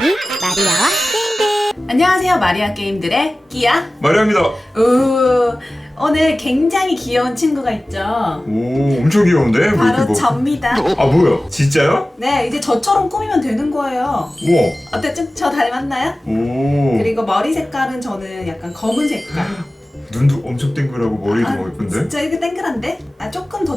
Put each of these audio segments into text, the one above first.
베이비 마리아와 게임들 안녕하세요 마리아 게임들의 끼야 마리아입니다. 우 오늘 굉장히 귀여운 친구가 있죠 오, 엄청 귀여운데? 뭐 바로 이렇게 뭐- 접니다 아, 뭐야? 진짜요? 네 이제 저처럼 꾸미면 되는 거예요 우와. 어때 좀저 닮았나요? 오. 그리고 머리 색깔은 저는 약간 검은 색깔 눈도 엄청 땡글하고 머리도 아, 뭐 예쁜데? 진짜 이렇게 땡글한데? 아 조금 더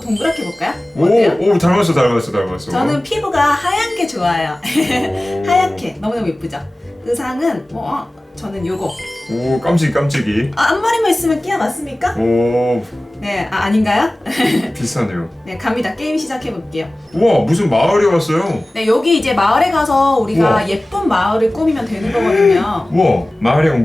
동그랗게 볼까요? 오, 어때요? 오, 닮았어, 닮았어, 닮았어. 저는 피부가 하얀 게 좋아요 오. 하얗게 너무너무 예쁘죠? 의상은 어, 저는 요거 오, 깜찍이, 깜찍이. 아, 앞머리만 있으면 끼야 맞습니까? 오, 네 아, 아닌가요? 비슷하네요. 네 갑니다 게임 시작해 볼게요 우와, 무슨 마을에 왔어요? 네, 여기 이제 마을에 가서 우리가 우와. 예쁜 마을을 꾸미면 되는 거거든요. 우와, 마을에 온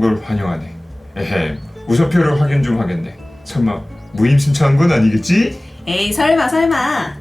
걸 환영하네. 에헤, 우선표를 확인 좀 하겠네. 설마 무임승차한 건 아니겠지? 에이, 설마, 설마.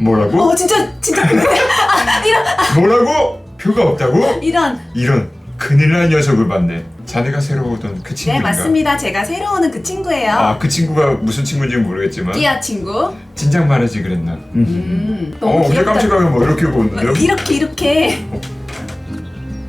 뭐라고? 어, 진짜, 진짜. 근데, 아, 이런, 뭐라고? 표가 없다고? 이런. 이런 큰일 난 녀석을 봤네. 자네가 새로 오던 그 네, 친구인가? 맞습니다. 제가 새로 오는 그 친구예요. 아, 그 친구가 무슨 친구인지 모르겠지만 끼야 친구. 진작 말하지 그랬나? 음. 음, 어, 너무 어제 귀엽다. 깜찍하게 뭐 이렇게 보는데요? 이렇게, 이렇게.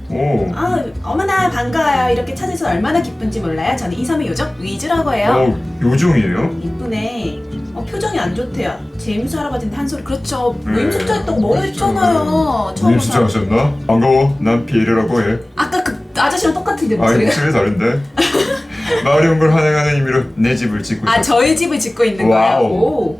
오, 아, 어머나, 반가워요. 이렇게 찾아서 얼마나 기쁜지 몰라요? 저는 이섬의 요정 위즈라고 해요. 어, 요정이에요? 이쁘네. 어, 표정이 안 좋대요. 제임스 할아버지한테 한 소리. 그렇죠. 네. 무임승차 했다고 뭐라 했잖아요. 처음 무임승차 사- 하셨나? 반가워, 난 피에르라고 해. 아까 그 아저씨랑 똑같은데 아, 목소리가. 목소리 다른데? 마을에 온걸 환영하는 의미로 내 집을 짓고 아 있어. 저희 집을 짓고 있는 와우. 거예요. 오.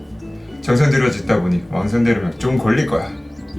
정성 들여 짓다 보니 완성되려면 좀 걸릴 거야.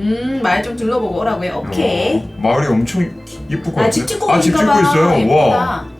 음 말 좀 둘러보고 오라고 요. 오케이. 어, 마을이 엄청 이쁠 것 같은데? 아집 짓고 아, 집 짓고 봐. 있어요. 예쁘다. 와.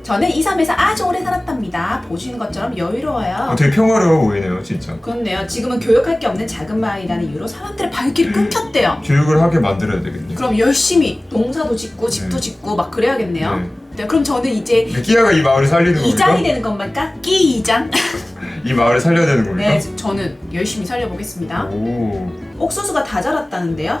저는 이 섬에서 아주 오래 살았답니다. 보시는 것처럼 여유로워요. 어, 되게 평화로워 보이네요, 진짜. 그렇네요. 지금은 교육할 게 없는 작은 마을이라는 이유로 사람들의 발길이 끊겼대요. 교육을 하게 만들어야 되겠네. 그럼 열심히 농사도 짓고 집도 네. 짓고 막 그래야겠네요. 네. 네, 그럼 저는 이제 근데 끼야가 이 마을을 살리는 겁니까? 이장이 되는 겁니까? 끼 이장? 이 마을을 살려야 되는 겁니까? 네, 저는 열심히 살려보겠습니다. 오, 옥수수가 다 자랐다는데요.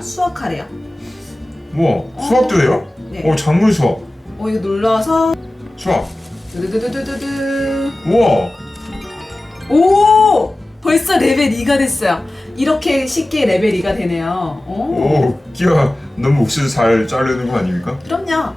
수확하래요. 뭐 수학도 해요? 네. 오, 작물 수학. 어 이거 눌러서 수학. 두두두두두두. 우와. 오! 벌써 레벨 2가 됐어요. 이렇게 쉽게 레벨 2가 되네요. 오. 오, 끼야 너무 옥수수 잘 자르는 거 아닙니까? 그럼요.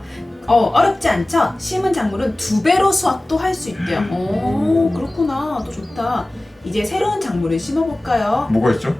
어, 어렵지 않죠? 심은 작물은 두 배로 수확도 할 수 있대요. 오, 그렇구나. 또 좋다. 이제 새로운 작물을 심어볼까요? 뭐가 있죠?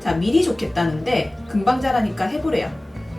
자, 밀이 좋겠다는데 금방 자라니까 해보래요.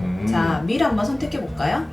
음. 자, 밀 한번 선택해볼까요?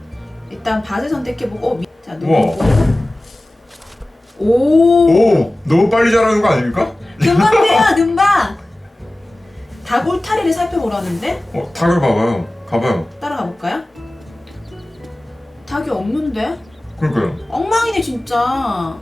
일단 밭을 선택해보고 어, 밀- 자, 우와. 누르고 오, 오, 너무 빨리 자라는 거 아닙니까? 금방 돼요, 금방. 닭 울타리를 살펴보라는데 어, 닭을 봐봐요. 가봐요. 따라가 볼까요? 닭이 없는데? 그러니까요. 엉망이네 진짜.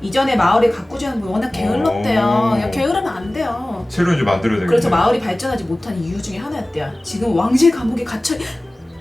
이전에 마을에 가꾸지 않은 분 워낙 게을렀대요. 어. 야, 게으르면 안 돼요. 새로 이제 만들어야 되겠네. 그래서 마을이 발전하지 못한 이유 중에 하나였대요. 지금 왕실 감옥에 갇혀.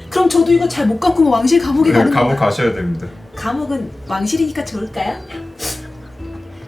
그럼 저도 이거 잘 못 가꾸면 왕실 감옥에 네, 가는 거. 감옥 가셔야 됩니다. 감옥은 왕실이니까 좋을까요?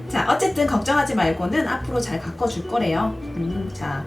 자, 어쨌든 걱정하지 말고는 앞으로 잘 가꿔줄 거래요. 음, 자,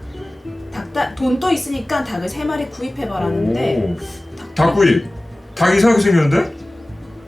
닭다 돈도 있으니까 닭을 세 마리 구입해봐라는데 오, 닭 구이. 닭이 상하게 생겼는데?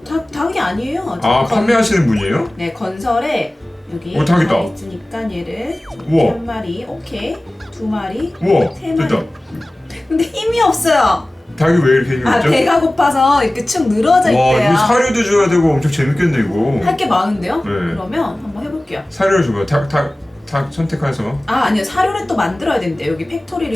닭 닭이 아니에요. 아, 건- 판매하시는 분이에요? 네, 건설에 여기 오, 닭이다. 닭 있으니까 얘를 우와, 한 마리, 오케이, 두 마리. 우와, 세 마리. 됐다. 근데 힘이 없어요. 닭이 왜 이렇게 아, 생겼죠? 배가 고파서 이렇게 축 늘어져 와, 있대요. 이거 사료도 줘야 되고 엄청 재밌겠네 이거. 할 게 많은데요? 네. 그러면 한번 해볼게요. 사료를 줘봐요. 닭, 닭, 닭 선택해서. 아, 아니요. 사료를 또 만들어야 된대요. 여기 팩토리를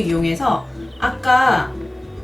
이용해서 아까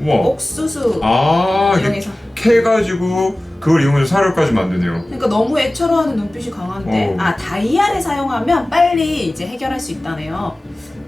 우와. 옥수수 아, 이게 이용해서 캐가지고 그걸 이용해서 사료까지 만드네요. 그러니까 너무 애처로하는 눈빛이 강한데 어. 아 다이아를 사용하면 빨리 이제 해결할 수 있다네요.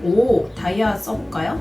오 다이아 써볼까요?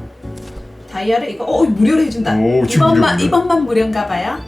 다이아를 이거 어 무료로 해준다. 오, 지금 이번만 무료. 이번만 무료인가 봐요.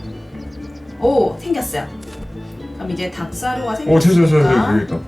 오 생겼어요. 그럼 이제 닭 사료가 오, 됐어, 됐어, 생겼으니까. 여기 있다.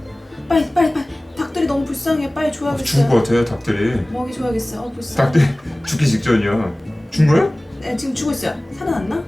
빨리 빨리 빨리 닭들이 너무 불쌍해 빨리 어, 줘야겠어요. 것 같아요, 닭들이. 먹이 줘야겠어요. 어 불쌍. 닭들이 죽기 직전이야. 죽은 거야? 네, 지금 죽고 있어요. 살아났나?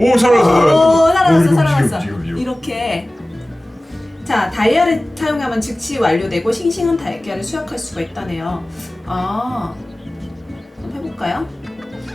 오, 살았어. 오 살아났어 살아났어. 움직여. 이렇게 자 다이아를 사용하면 즉시 완료되고 싱싱한 달걀을 수확할 수가 있다네요. 아 한번 해볼까요?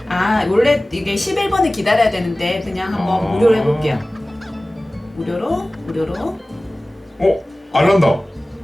아 원래 이게 11번을 기다려야 되는데 그냥 한번 아. 무료로 해볼게요. 무료로 무료로 어, 알란다.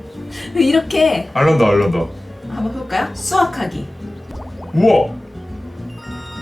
이렇게 알란다, 알란다. 한번 해볼까요? 수확하기. 우와.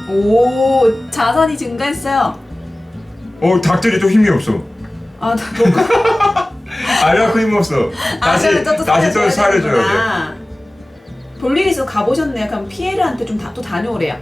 오 자산이 증가했어요. 어 닭들이 또 힘이 없어. 아, 나 뭔가 알라고 힘 없어. 다시 아, 그럼 또 다시 또 살려줘야 되는구나. 볼일 있어 가보셨네요. 그럼 피에르한테 좀또 다녀오래요.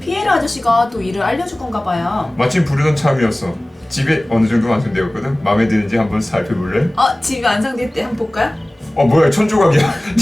피에르 아저씨가 또 일을 알려줄 건가 봐요. 돼. 마침 부르던 참이었어. 집에 어느 정도 완성되었거든. 마음에 드는지 한번 살펴볼래? 어, 집이 완성됐대. 한번 볼까요? 어 뭐야 천조각이야.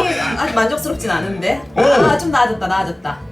이게 아직 만족스럽진 않은데. 오! 아, 좀 나아졌다, 나아졌다.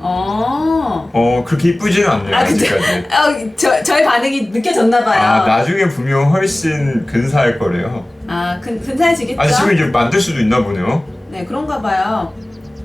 어. 어 그렇게 이쁘지는 않네요 아, 근데 아직까지. 어, 저, 저의 반응이 느껴졌나 봐요. 아 나중에 분명 훨씬 근사할 거래요. 아, 근, 근사해지겠죠? 아니 지금 이제 만들 수도 있나 보네요. 네, 그런가 봐요.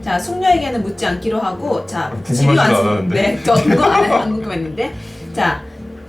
자, 숙녀에게는 묻지 않기로 하고, 자, 궁금하지도 집이 완성. 않았는데. 네, 저 그거 안, 안 궁금했는데, 자,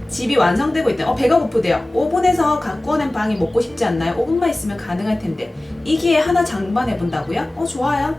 집이 완성되고 있대. 어, 배가 고프대요. 오븐에서 갖고 오는 빵이 먹고 싶지 않나요? 오븐만 있으면 가능할 텐데. 이 기회에 하나 장만해 본다고요? 어, 좋아요.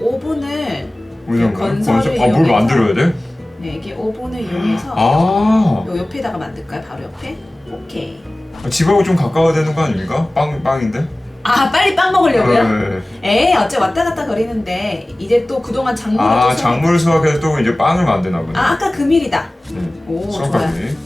오븐을 무슨 건설을 건설? 아 뭘 이용해서- 만들어야 돼? 네, 이게 오븐을 이용해서 아 요 옆에다가 만들까요? 바로 옆에? 오케이. 집하고 좀 가까워야 되는 거 아닙니까? 빵 빵인데. 아, 빨리 빵 먹으려고요? 네. 에이, 어째 왔다 갔다 거리는데 이제 또 그동안 작물을 아또 수확- 작물 수확해서 또 이제 빵을 만드나 보네. 아, 아까 그 밀이다. 네. 오, 좋아요. 수확하기.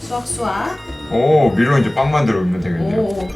수학 수학. 오 밀로 이제 빵 만들어 오면 되겠네요. 오.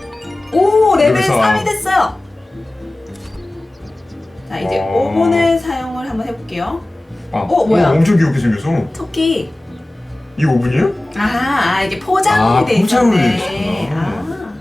오, 레벨 여기서- 3이 됐어요. 자, 이제 와. 오븐을 사용을 한번 해볼게요. 빵. 어, 뭐야? 엄청 귀엽게 생겼어. 토끼. 이 오븐이에요? 아, 아 이게 포장이 아, 돼 포장으로 돼 있었네. 있었구나. 아.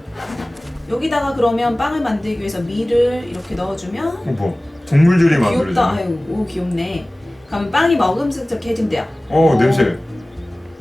여기다가 그러면 빵을 만들기 위해서 밀을 이렇게 넣어주면 어 뭐? 동물들이 귀엽다. 만들어져. 아유, 오 귀엽네. 그러면 빵이 먹음직해진대요. 어 오. 냄새.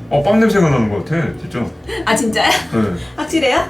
어 빵 냄새가 나는 것 같아. 진짜. 아 진짜요? 네. 확실해요?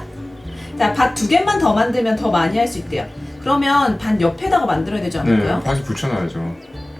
자, 밭두 개만 더 만들면 더 많이 할 수 있대요. 그러면 반 옆에다가 만들어야 되지 않을까요? 네. 다시 붙여놔야죠.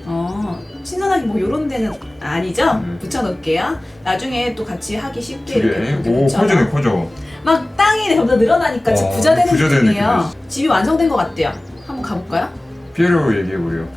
어, 신선하게 뭐 요런 데는 아니죠? 네. 붙여놓을게요. 나중에 또 같이 하기 쉽게 두 이렇게, 오 붙여놔. 커져네 커져. 막 땅이 점점 늘어나니까 집 어, 부자 되는 부자 되는 느낌이에요. 집이 완성된 것 같대요. 한번 가볼까요? 피에로 얘기해 보래요.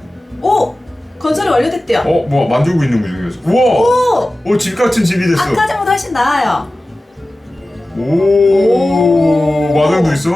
오! 건설이 완료됐대요. 어, 뭐 만들고 있는 거 중이었어. 우와, 오! 오, 집 같은 집이 됐어. 아까 전보다 훨씬 나아요. 오, 오. 마당도 있어.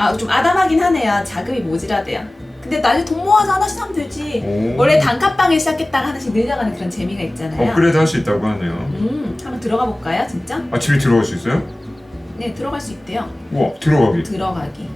아, 좀 아담하긴 하네요. 자금이 모자라대요. 근데 나중에 돈 모아서 하나씩 하면 되지. 오. 원래 단칸방에 시작했다가 하나씩 늘려가는 그런 재미가 있잖아요. 업그레이드 할 수 있다고 하네요. 음, 한번 들어가 볼까요, 진짜? 아, 집에 들어갈 수 있어요? 네, 들어갈 수 있대요. 우와, 들어가기. 들어가기.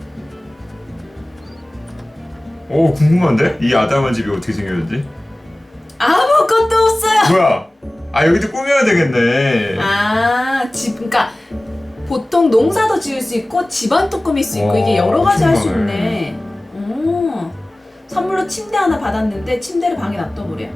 오, 궁금한데? 이 아담한 집이 어떻게 생겼는지? 아무것도 없어요. 뭐야? 아, 여기도 꾸며야 되겠네. 아, 집, 그러니까 보통 농사도 지을 수 있고 집안도 꾸밀 수 있고 와, 이게 여러 가지 할 수 엄청 있네. 오, 선물로 침대 하나 받았는데 침대를 방에 놔둬보래요.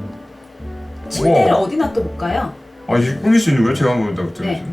침대를 우와. 어디 놔둬볼까요? 아, 이게 꾸밀 수 있는 거야? 제가 한번 딱 네.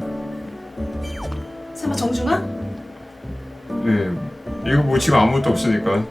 들어보세요. 설마 정중아? 네. 이거 뭐 지금 아무것도 없으니까.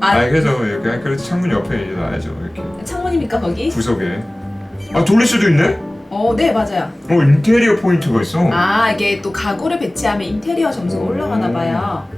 아, 아, 그래서 이렇게 그래도 창문 옆에 이제 놔야죠. 이렇게 창문입니까 거기? 구석에. 아, 돌릴 수도 있네? 어, 네 맞아요. 어, 인테리어 포인트가 있어. 아 이게 또 가구를 배치하면 인테리어 점수가 오. 올라가나 봐요.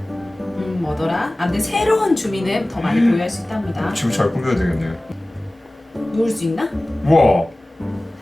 음 뭐더라? 아무튼 새로운 주민은 더 많이 음. 보유할 수 있답니다. 집을 잘 꾸며야 되겠네요. 누울 수 있나? 우와,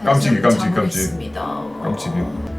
깜찍이, 깜찍이, 정했습니다. 깜찍이.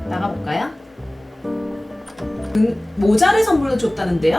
나가볼까요? 음, 모자를 선물로 줬다는데요?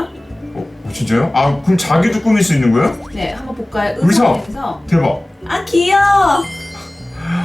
어, 어, 진짜요? 아, 그럼 자기도 꾸밀 수 있는 거야? 네, 한번 볼까요? 의사! 대박. 아 귀여워.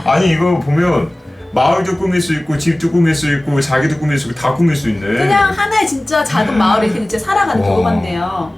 아니 이거 보면 마을도 꾸밀 수 있고 집도 꾸밀 수 있고 자기도 꾸밀 수 있고 다 꾸밀 수 있네. 그냥 하나의 진짜 작은 마을에 이렇게 진짜 살아가는 와. 그거 같네요.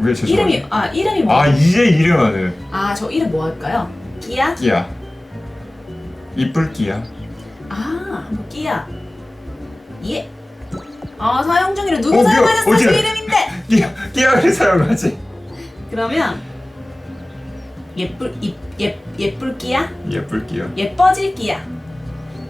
왜 죄송해요? 이름이 아 이름이 뭐? 아 이제 이름하네. 아저 이름 뭐 할까요? 끼야? 끼야. 이쁠 끼야. 아, 뭐 끼야. 예. 아 사용 중이래 누구 어? 사용하셨어? 그 어디야? 이름인데. 끼야 끼야를 사용하지. 그러면 예쁠 이, 예 예쁠 끼야? 예쁠 끼야. 예뻐질 끼야.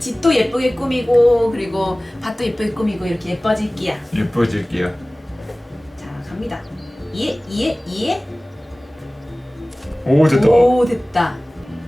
집도 예쁘게 꾸미고 그리고 밭도 예쁘게 꾸미고 이렇게 예뻐질 끼야. 예뻐질 끼야. 자 갑니다. 예, 예, 예. 오 됐다. 오 됐다.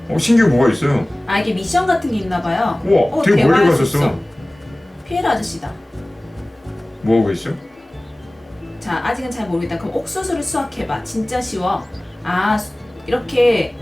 어 신기한 뭐가 있어요? 아 이게 미션 같은 게 있나 봐요. 우와 어, 되게 멀리 대화할 수 가셨어. 피에르 아저씨다. 뭐 하고 있어? 자 아직은 잘 모르겠다. 그럼 옥수수를 수확해봐. 진짜 쉬워. 아 수- 이렇게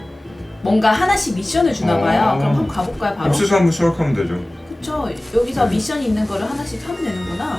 뭔가 하나씩 미션을 주나 봐요. 어. 그럼 한번 가볼까요 바로? 옥수수 한번 수확하면 되죠. 그쵸. 여기서 미션이 있는 거를 하나씩 하면 되는구나.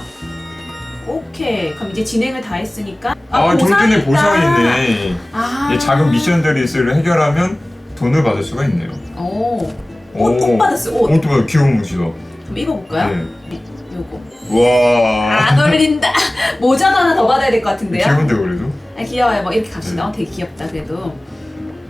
오케이. 그럼 이제 진행을 다 했으니까. 아, 돌진에 있다. 보상이 있네. 아. 이 작은 미션들을 해결하면 돈을 받을 수가 있네요. 오, 옷, 옷 받았어, 옷. 옷도 받아 귀여운 옷이다. 그럼 입어볼까요? 네. 요거. 와. 안 어울린다. 모자도 하나 더 받아야 될 것 같은데요? 귀여운데 그래도? 아, 귀여워요. 뭐 이렇게 갑시다. 어, 되게 귀엽다 그래도.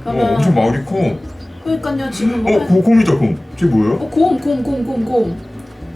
어, 그러면 엄청 마을이 커. 그러니까요 지금 뭐 어, 고, 곰이다 곰. 저게 뭐예요? 어, 곰, 곰, 곰, 곰, 곰.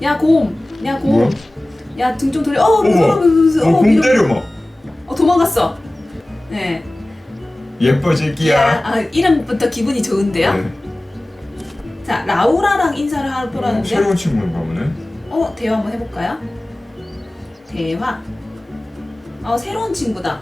야, 곰. 야, 곰. 뭐야? 야, 등 좀 돌려. 어, 무서워, 어머. 무서워. 어, 어, 곰 이러- 때려 막. 어, 도망갔어. 네. 예뻐질기야. 아, 이름부터 기분이 좋은데요? 네. 자, 라우라랑 인사를 하러 어, 보라는데. 새로운 친구인가 보네. 어, 대화 한번 해볼까요? 대화. 어, 새로운 친구다.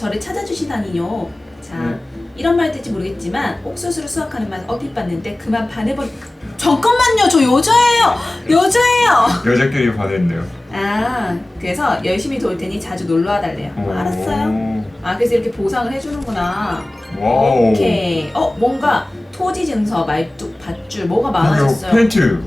저를 찾아주시다니요. 자, 네. 이런 말 될지 모르겠지만 옥수수를 수확하는 맛 어필 받는데 그만 반해버리. 잠깐만요, 저 여자예요. 여자예요. 여자끼리 반했네요. 아, 그래서 열심히 도울 테니 자주 놀러 와달래요. 어, 알았어요. 아, 그래서 이렇게 보상을 해주는구나. 와우. 오케이. 어, 뭔가 토지 증서, 말뚝, 밧줄, 뭐가 많아졌어요. 펜트.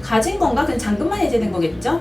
가진 건가? 그냥 잔금만 해제된 거겠죠?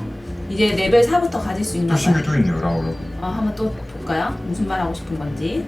이제 레벨 4부터 가질 수 있나 또 신규 봐요. 또 있네요 라우라. 어, 한번 또 볼까요? 무슨 말 하고 싶은 건지.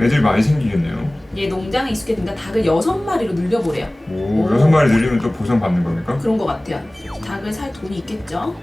애들이 많이 생기겠네요. 얘 농장에 익숙해지니까 닭을 여섯 마리로 늘려보래요. 오, 오. 여섯 마리 늘리면 또 보상 받는 겁니까? 그런 거 같아요. 닭을 살 돈이 있겠죠?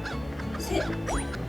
세,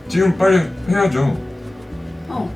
지금 빨리 해야죠. 어.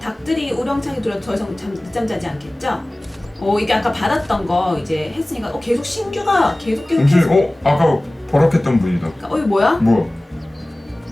닭들이 우렁차게 들어 더 이상 잠, 늦잠 자지 않겠죠? 어, 이게 아까 받았던 거 이제 했으니까 어, 계속 신규가 계속 계속 계속. 어 아까 버럭했던 분이다. 어, 이거 뭐야? 뭐야?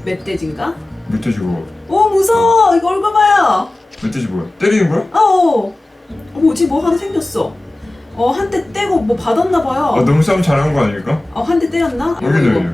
멧돼지인가? 멧돼지 뭐야? 오, 무서워! 이거 얼굴 봐요! 멧돼지 뭐야? 때리는 거야? 어, 어 뭐지 뭐 하나 생겼어. 어 한 대 떼고 뭐 받았나 아 봐요. 너무 싸움 잘하는 거 아닙니까? 어 한 대 때렸나? 여기네 이거. 여기.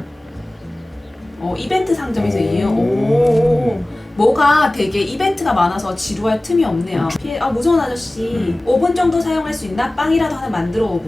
어 이벤트 상점에서 오. 이요. 오. 뭐가 되게 이벤트가 많아서 지루할 틈이 없네요. 피해, 아 무서운 아저씨. 5분 정도 사용할 수 있나? 빵이라도 하나 만들어. 오,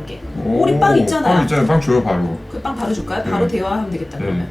우리 빵 있잖아요. 빵 있잖아요. 빵 줘요 바로. 그 빵 바로 줄까요? 네. 바로 대화하면 되겠다 네. 그러면.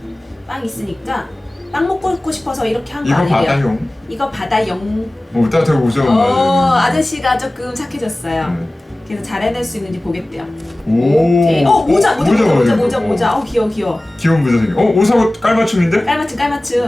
빵 있으니까 빵 먹고 있고 싶어서 이렇게 한 거 이거 아니에요? 받아용. 이거 받아용. 오 따뜻하고 무서운 어 말. 아저씨가 조금 착해졌어요. 네. 그래서 잘 해낼 수 있는지 보겠대요. 오. 오케이. 어 모자 모자 모자 모자 모자 어. 모자. 어 귀여워 귀여워. 귀여운 모자 생겨. 어 오사고 깔맞춤인데? 깔맞춤 깔맞춤.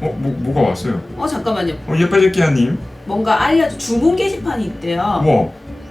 어 뭐, 뭐가 왔어요? 어 잠깐만요. 어 예뻐질기야님. 뭔가 알려줘 주문 게시판이 있대요. 와.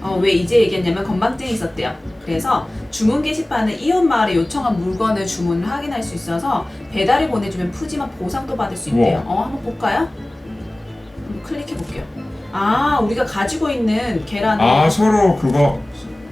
어왜 이제 얘기했냐면 건망증이 있었대요. 그래서 주문 게시판은 이웃 마을에 요청한 물건을 주문을 확인할 수 있어서 배달을 보내주면 푸짐한 보상도 받을 수 있대요. 어 한번 볼까요? 한번 클릭해 볼게요. 아 우리가 가지고 있는 계란을 아 서로 그거.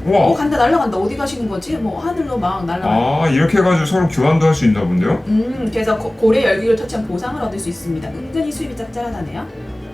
어 와. 간다 날라간다 어디 가시는 거지? 뭐 하늘로 막 날라가. 아 이렇게 해가지고 서로 교환도 할 수 있나 본데요? 음, 그래서 고, 고래 열기를 터치한 보상을 얻을 수 있습니다. 은근히 수입이 짭짤하다네요.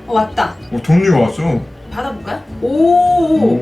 어, 왔다. 어 돈리가 왔어. 받아볼까요? 오, 오.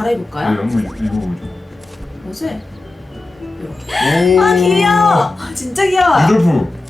옷부터 네 갈아입을까요? 한번 입어보죠. 옷을 이렇게. 오. 아 귀여워. 진짜 귀여워. 루돌프.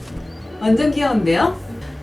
완전 귀여운데요?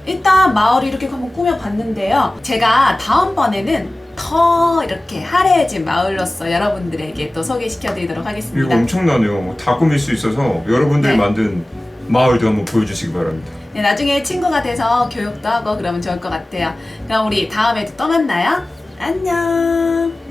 일단 마을을 이렇게 한번 꾸며봤는데요. 제가 다음번에는 더 이렇게 화려해진 마을로서 여러분들에게 또 소개시켜드리도록 이거 하겠습니다. 엄청나네요. 뭐다 꾸밀 수 있어서 여러분들이 네. 만든 마을도 한번 보여주시기 바랍니다. 네, 나중에 친구가 돼서 교육도 하고 그러면 좋을 것 같아요. 그럼 우리 다음에 또 만나요. 안녕.